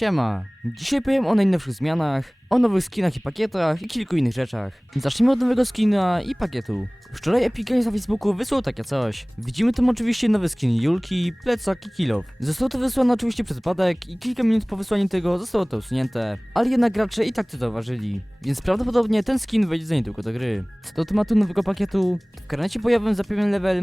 线嘛 Dzisiaj powiem o najnowszych zmianach, o nowych skinach i pakietach i kilku innych rzeczach. Zacznijmy od nowego skina i pakietu. Wczoraj Epic Games na Facebooku wysłał takie coś. Widzimy tam oczywiście nowy skin Julki, plecak i kilof. Zostało to wysłane oczywiście przez przypadek i kilka minut po wysłaniu tego zostało to usunięte. Ale jednak gracze i tak to zauważyli. Więc prawdopodobnie ten skin wejdzie za niedługo do gry. Co do tematu nowego pakietu, w karnecie bojowym za pewien level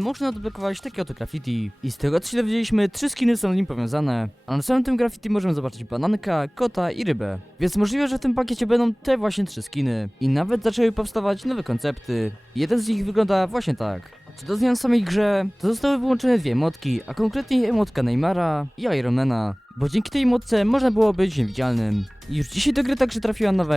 można odblokować takie oto graffiti. I z tego co się dowiedzieliśmy, trzy skiny są z nim powiązane. A na samym tym graffiti możemy zobaczyć bananka, kota i rybę. Więc możliwe, że w tym pakiecie będą te właśnie trzy skiny. I nawet zaczęły powstawać nowe koncepty. Jeden z nich wygląda właśnie tak. Co do zmian w samej grze, to zostały wyłączone dwie emotki, a konkretnie emotka Neymara i Ironmana. Bo dzięki tej emotce można było być niewidzialnym. I Już dzisiaj do gry także trafiła nowa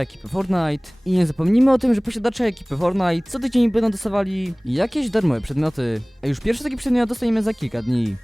ekipa Fortnite. I nie zapomnijmy o tym, że posiadacze ekipy Fortnite co tydzień będą dostawali jakieś darmowe przedmioty. A już pierwszy taki przedmiot dostaniemy za kilka dni.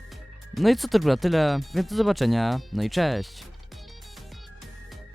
No i co to było tyle, więc do zobaczenia, no i cześć.